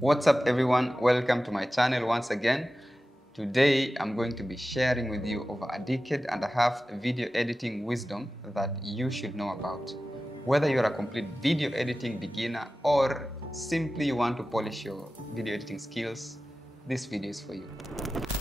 What's up everyone? Welcome to my channel once again. Today I'm going to be sharing with you over a decade and a half video editing wisdom that you should know about. Whether you're a complete video editing beginner or simply you want to polish your video editing skills, this video is for you.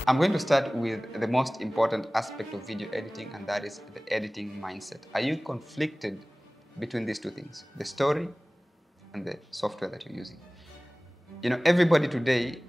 I'm going to start with the most important aspect of video editing and that is the editing mindset. Are you conflicted between these two things, the story and the software that you're using? You know, everybody today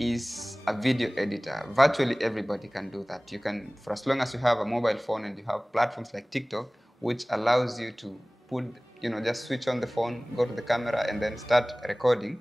is a video editor. Virtually everybody can do that. You can, for as long as you have a mobile phone and you have platforms like TikTok, which allows you to put, you know, just switch on the phone, go to the camera, and then start recording.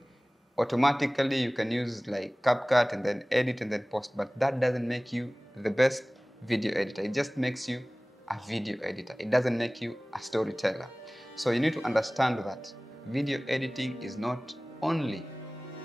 Automatically, you can use like CapCut and then edit and then post, but that doesn't make you the best video editor. It just makes you a video editor. It doesn't make you a storyteller. So you need to understand that video editing is not only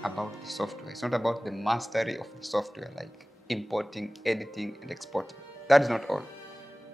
about the software. It's not about the mastery of the software, like importing, editing, and exporting. That is not all.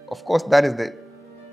Of course, that is the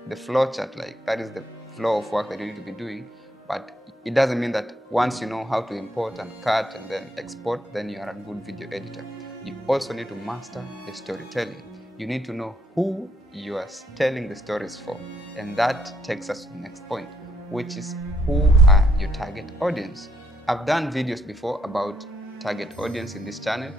the flow chart, like that is the flow of work that you need to be doing. But it doesn't mean that once you know how to import and cut and then export, then you are a good video editor. You also need to master the storytelling. You need to know who you are telling the stories for. And that takes us to the next point, which is who are your target audience. I've done videos before about target audience in this channel.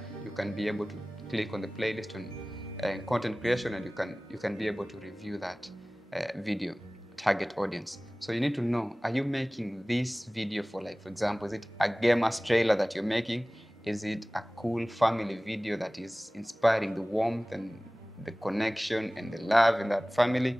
You can be able to click on the playlist on uh, content creation and you can, you can be able to review that uh, video, target audience. So you need to know, are you making this video for like, for example, is it a gamer's trailer that you're making? Is it a cool family video that is inspiring the warmth and the connection and the love in that family?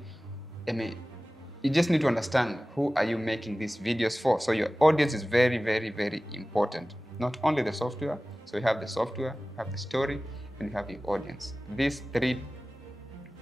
I mean, you just need to understand who are you making these videos for. So your audience is very, very, very important. Not only the software, so you have the software, you have the story, and you have your audience. These three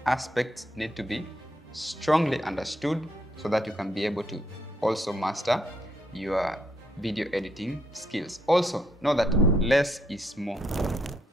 aspects need to be strongly understood so that you can be able to also master your video editing skills. Also, know that less is more.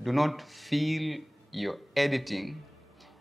Do not fill your editing,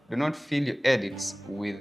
do not fill your edits with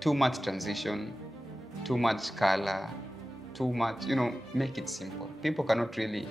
too much transition, too much color, too much, you know, make it simple. People cannot really,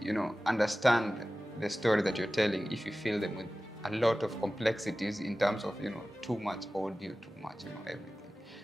you know, understand the story that you're telling if you fill them with a lot of complexities in terms of, you know, too much audio, too much, you know, everything.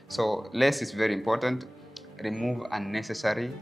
So less is very important. Remove unnecessary,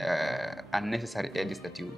uh, unnecessary edits that you,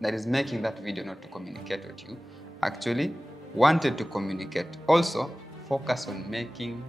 that is making that video not to communicate with you, actually wanted to communicate. Also, focus on making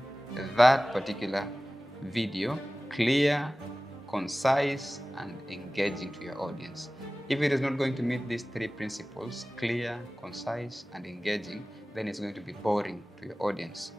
that particular video clear, concise, and engaging to your audience. If it is not going to meet these three principles, clear, concise, and engaging, then it's going to be boring to your audience.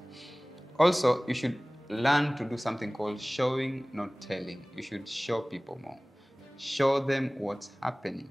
Also, you should learn to do something called showing, not telling. You should show people more. Show them what's happening.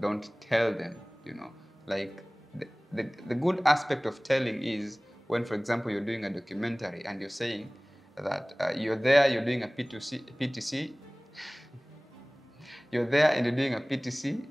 Don't tell them, you know. Like, the, the, the good aspect of telling is when, for example, you're doing a documentary and you're saying that uh, you're there, you're doing a P2C, PTC, you're there and you're doing a PTC,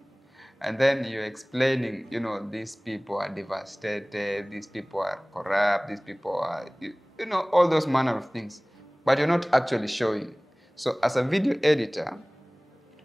and then you're explaining, you know, these people are devastated, these people are corrupt, these people are, you, you know, all those manner of things, but you're not actually showing. So as a video editor,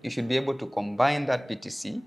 you should be able to combine that PTC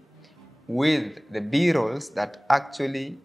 with the B-rolls that actually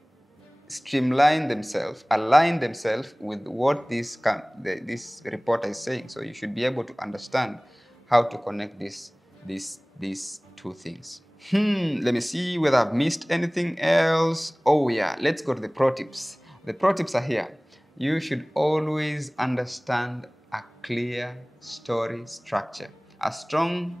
streamline themselves, align themselves with what this, the, this reporter is saying. So you should be able to understand how to connect this, this, these two things. Hmm, let me see whether I've missed anything else. Oh yeah, let's go to the pro tips. The pro tips are here. You should always understand a clear story structure. A strong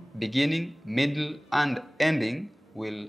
beginning, middle, and ending will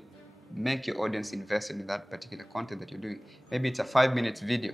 make your audience invested in that particular content that you're doing. Maybe it's a five minutes video.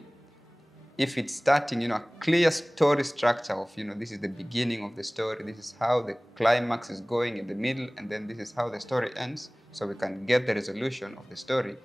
If it's starting, you know, a clear story structure of, you know, this is the beginning of the story, this is how the climax is going in the middle, and then this is how the story ends, so we can get the resolution of the story.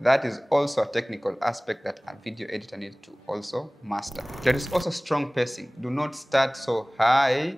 That is also a technical aspect that a video editor needs to also master. There is also strong pacing. Do not start so high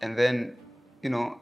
and then, you know,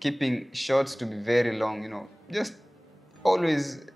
keeping shots to be very long, you know, just always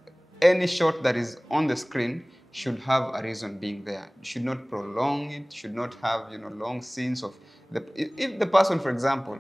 any shot that is on the screen should have a reason being there. Should not prolong it, should not have, you know, long scenes of the if the person, for example,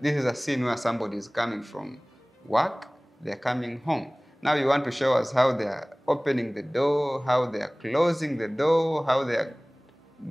this is a scene where somebody is coming from work, they're coming home. Now you want to show us how they are opening the door, how they are closing the door, how they are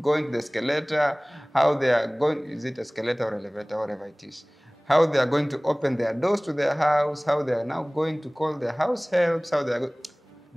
going to the escalator, how they are going, is it escalator or elevator, whatever it is, how they are going to open their doors to their house, how they are now going to call their house helps, how they are,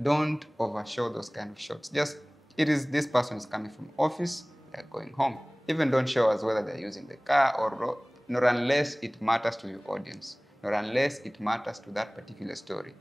don't overshow those kind of shots. Just, it is, this person is coming from office, they're going home. Even don't show us whether they're using the car or, nor unless it matters to your audience, nor unless it matters to that particular story.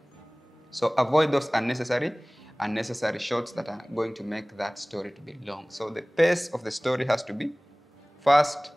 So avoid those unnecessary unnecessary shots that are going to make that story to be long. So the pace of the story has to be fast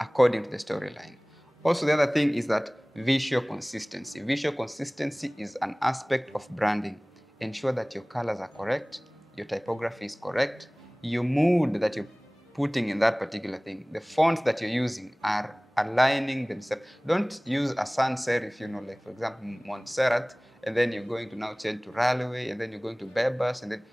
according to the storyline. Also, the other thing is that visual consistency. Visual consistency is an aspect of branding. Ensure that your colors are correct, your typography is correct, your mood that you're putting in that particular thing, the fonts that you're using are aligning themselves. Don't use a sans serif, you know, like for example, Montserrat, and then you're going to now change to Raleway, and then you're going to Bebas, and then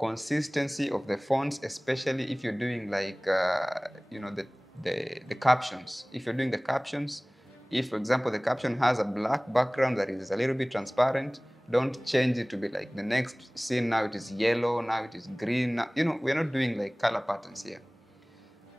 consistency of the fonts, especially if you're doing like, uh, you know, the, the, the captions. If you're doing the captions, if, for example, the caption has a black background that is a little bit transparent, don't change it to be like the next scene now it is yellow, now it is green. You know, we're not doing like color patterns here.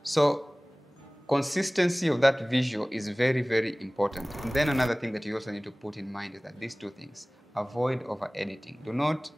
So consistency of that visual is very, very important. And then another thing that you also need to put in mind is that these two things, avoid over editing. Do not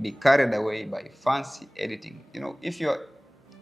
be carried away by fancy editing. You know, if you're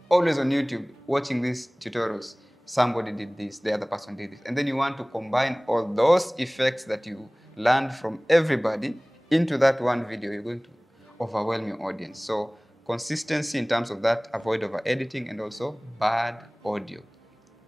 always on YouTube watching these tutorials, somebody did this, the other person did this, and then you want to combine all those effects that you learned from everybody into that one video, you're going to overwhelm your audience. So consistency in terms of that, avoid over editing and also bad audio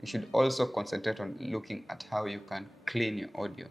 you should also concentrate on looking at how you can clean your audio.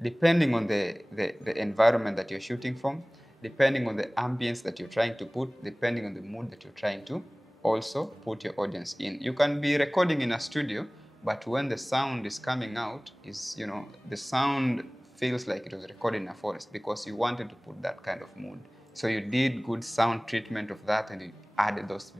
Depending on the, the, the, environment that you're shooting from, depending on the ambience that you're trying to put, depending on the mood that you're trying to also put your audience in. You can be recording in a studio, but when the sound is coming out, is you know, the sound feels like it was recorded in a forest because you wanted to put that kind of mood. So you did good sound treatment of that and you added those,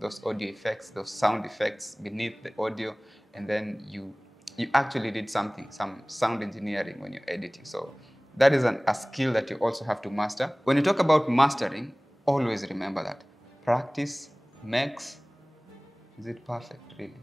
those audio effects, those sound effects beneath the audio, and then you, you actually did something, some sound engineering when you're editing. So that is an, a skill that you also have to master. When you talk about mastering, always remember that practice makes, is it perfect really?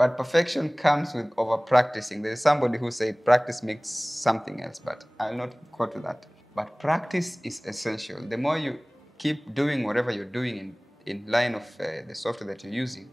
But perfection comes with over practicing. There is somebody who said practice makes something else, but I'll not go to that. But practice is essential. The more you keep doing whatever you're doing in, in line of uh, the software that you're using,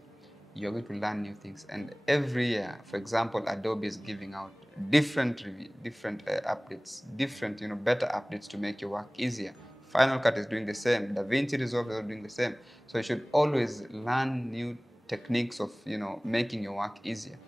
you're going to learn new things. And every year, for example, Adobe is giving out different review, different uh, updates, different, you know, better updates to make your work easier. Final Cut is doing the same. DaVinci Resolve is doing the same. So you should always learn new techniques of, you know, making your work easier.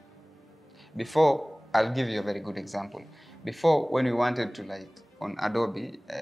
Before, I'll give you a very good example. Before, when we wanted to like on Adobe uh,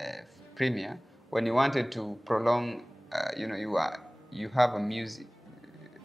Premiere, when you wanted to prolong, uh, you know, you are you have a music,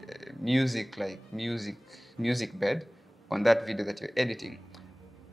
uh, music like music music bed on that video that you're editing,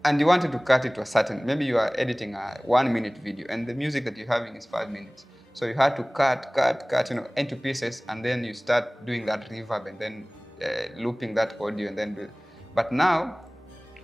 and you wanted to cut it to a certain. Maybe you are editing a one minute video, and the music that you're having is five minutes. So you had to cut, cut, cut, you know, into pieces, and then you start doing that reverb, and then uh, looping that audio, and then. But now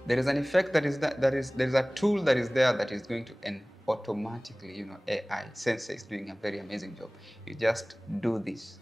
there is an effect that is that, that is there is a tool that is there that is going to end automatically you know ai sensei is doing a very amazing job you just do this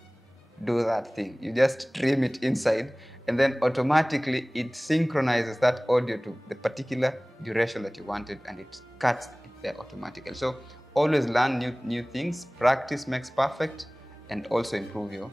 do that thing you just trim it inside and then automatically it synchronizes that audio to the particular duration that you wanted and it cuts it there automatically. So always learn new new things practice makes perfect and also improve your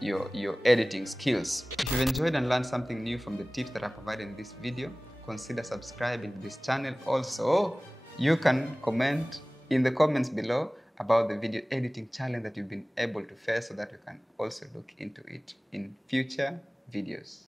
your your editing skills. If you've enjoyed and learned something new from the tips that i provided in this video consider subscribing to this channel. Also, you can comment in the comments below about the video editing challenge that you've been able to face so that you can also look into it in future videos.